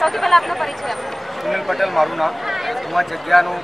સૌથી પહેલા આપનો પરિચય સુનિલ પટેલ મારું નામ. હું આ જગ્યાનું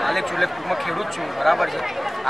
માલિક ચુલેખ ટૂંકમાં ખેડૂત છું બરાબર છે.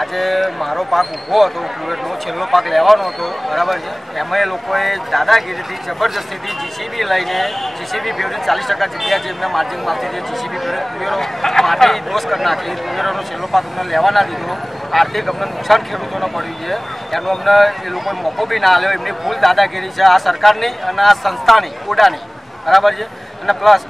આજે મારો પાક ઊભો હતો ફ્લુએટનો છેલ્લો પાક લેવાનો હતો બરાબર છે. એમાં એ લોકોએ દાદાગીરીથી જબરજસ્તીથી જીસીબી લઈને જીસીબી ફેવરીને ચાલીસ ટકા જગ્યા જે એમના માર્જિનમાંથી જે જીસીબી ફેવરે તુવેરો માટે દોષ કરી નાખી તુવેરોનો છેલ્લો પાક એમને લેવાના દીધો આર્થિક અમને નુકસાન ખેડૂતોને પડ્યું છે. એનો અમને એ લોકોએ મોકો બી ના આલ્યો એમની ભૂલ દાદાગીરી છે. આ સરકારની અને આ સંસ્થાની, ઓડાની. બરાબર છે? અને પ્લસ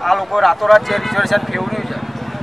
આ લોકો રાતોરાત જે રિઝર્વેશન ફેવર્યું છે,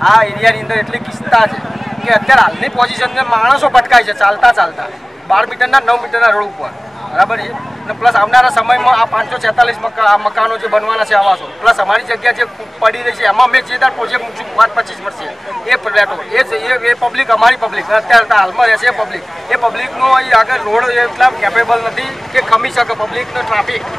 આ એરિયાની અંદર એટલી કિસ્તા છે કે અત્યારે હાલની પોઝિશનને માણસો ભટકાય છે ચાલતા ચાલતા. બાર મીટરના, નવ મીટરના રોડ ઉપર. બરાબર છે? અને પ્લસ આવનારા સમયમાં આ પાંચસો છેતાલીસ મકાનો જે બનવાના છે આવાસો પ્લસ અમારી જગ્યા જે પડી રહી છે, એમાં મેં જે તાર પ્રોજેક્ટ મૂકશું પાંચ પચીસ વર્ષે. એ ફ્લેટો એ એ એ પબ્લિક અમારી પબ્લિક અત્યારે હાલમાં રહેશે પબ્લિક એ પબ્લિકનો અહીં આગળ રોડ એટલા કેપેબલ નથી કે ખમી શકે પબ્લિકનો ટ્રાફિક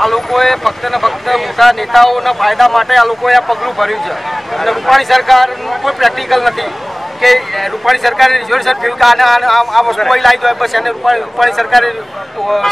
આ લોકોએ ફક્ત ને ફક્ત મોટા નેતાઓના ફાયદા માટે આ લોકોએ આ પગલું ભર્યું છે. અને રૂપાણી સરકાર કોઈ પ્રેક્ટિકલ નથી. કે રૂપાણી સરકારે રિઝર્વેશન થયું કે આને આ વસ્તુ અહીં લાવી દો બસ એને રૂપાણી સરકારે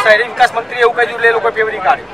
શહેરી વિકાસ મંત્રી એવું કહ્યું એટલે એ લોકો ફેવરી કાઢી.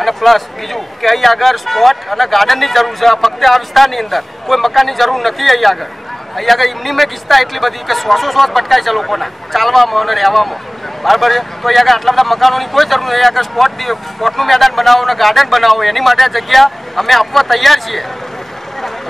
અને પ્લસ બીજું કે અહીં આગળ સ્પોટ અને ગાર્ડનની જરૂર છે, ફક્ત આ વિસ્તારની અંદર. કોઈ મકાનની જરૂર નથી અહીં આગળ. અહીં આગળ એમની મેં કિસ્તા એટલી બધી કે શ્વાસો શ્વાસ ભટકાય છે લોકોના, ચાલવામાં અને રહેવામાં. બરાબર છે? તો અહીં આગળ આટલા બધા મકાનોની કોઈ જરૂર નથી. અહીં આગળ સ્પોટ સ્પોટનું મેદાન બનાવો અને ગાર્ડન બનાવો, એની માટે જગ્યા અમે આપવા તૈયાર છીએ.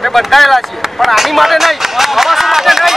અમે બંધાયેલા છીએ. પણ આની માટે નહીં. આવાસો માટે નહીં.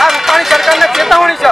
આ રૂપાણી સરકારને ચેતવણી છે.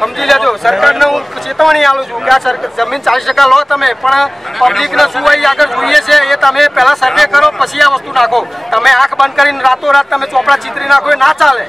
સમજી લેજો, સરકારને હું ચેતવણી આલું છું કે આ સરકાર જમીન ચાલીસ ટકા લો તમે, પણ પબ્લિકને શું અહીં આગળ જોઈએ છે, એ તમે પહેલાં સર્વે કરો, પછી આ વસ્તુ નાખો. તમે આંખ બંધ કરીને રાતોરાત તમે ચોપડા ચીતરી નાખો, એ ના ચાલે.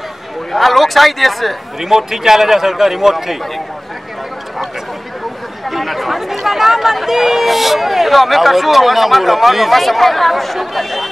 આ લોકશાહી દેશ છે. રિમોટથી ચાલે છે સરકાર રિમોટથી. મંદિર એ તો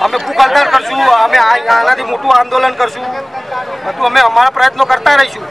અમે ભૂખ કરશું અમે આનાથી મોટું આંદોલન કરશું. બધું અમે અમારા પ્રયત્નો કરતા રહીશું.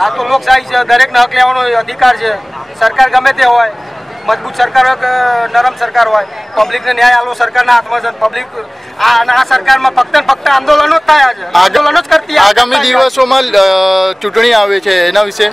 આ તો લોકશાહી છે દરેકને હક લેવાનો અધિકાર છે. સરકાર ગમે તે હોય મજબૂત સરકાર હોય કે નરમ સરકાર હોય પબ્લિકને ન્યાય આલો સરકારના હાથમાં છે. પબ્લિક આ આ સરકારમાં ફક્ત ને ફક્ત આંદોલનો જ થયા છે. આંદોલનો જ કરતી આગામી દિવસોમાં ચૂંટણી આવે છે એના વિશે?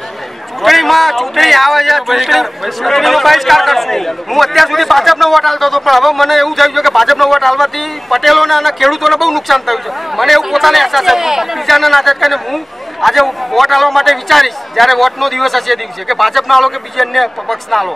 ચૂંટણીમાં ચૂંટણી આવે છે ચૂંટણી ચૂંટણીનો બહિષ્કાર કરશું હું અત્યાર સુધી ભાજપનો વોટ હાલતો હતો પણ હવે મને એવું થયું છે કે ભાજપનો વોટ હાલવાથી પટેલોને અને ખેડૂતોને બહુ નુકસાન થયું છે. મને એવું પોતાને અહેસાસ છે બીજાના ના થાય કે હું આજે વોટ હાલવા માટે વિચારીશ જ્યારે વોટનો દિવસ હશે દિવસે કે ભાજપના હાલો કે બીજી અન્ય પક્ષના હાલો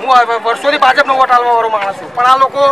હું વર્ષોથી ભાજપનો વોટ હાલવા વાળો માણસ છું. પણ આ લોકો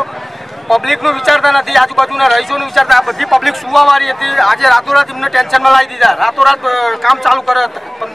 પબ્લિકનું વિચારતા નથી આજુબાજુના રહીશોનું વિચારતા આ બધી પબ્લિક સુવાવાળી હતી. આજે રાતોરાત એમને ટેન્શનમાં લાવી દીધા. રાતોરાત કામ ચાલુ કરે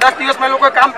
દસ દિવસમાં એ લોકોએ કામ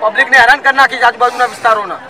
પબ્લિકને હેરાન કરી નાખી છે આજુબાજુના વિસ્તારોના.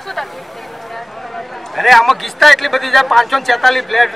અરે, આમાં ગીચતા એટલી બધી છે, પાંચસો છેતાલીસ ફ્લેટ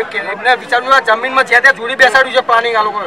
એટલે એમને વિચારવું જમીનમાં છે ત્યાં જોડી બેસાડ્યું છે પ્લાનિંગ આ લોકો.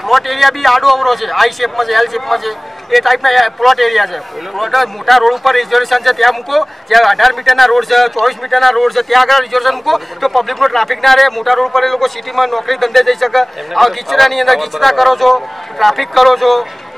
પ્લોટ એરિયા બી આડો અવરો છે, આઈ શેપમાં છે, એલ શેપમાં છે, એ ટાઈપના પ્લોટ એરિયા છે. પ્લોટ મોટા રોડ ઉપર રિઝર્વેશન છે, ત્યાં મૂકો, જ્યાં અઢાર મીટરના રોડ છે, ચોવીસ મીટરના રોડ છે, ત્યાં આગળ રિઝર્વેશન મૂકો, તો પબ્લિકનો ટ્રાફિક ના રહે, મોટા રોડ પર એ લોકો સિટીમાં નોકરી ધંધે જઈ શકે. આ ગીચડાની અંદર ગીચતા કરો છો ટ્રાફિક કરો છો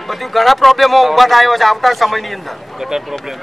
બધી ઘણા પ્રોબ્લેમો ઊભા થયો છે આવતા સમયની અંદર. પ્રોબ્લેમ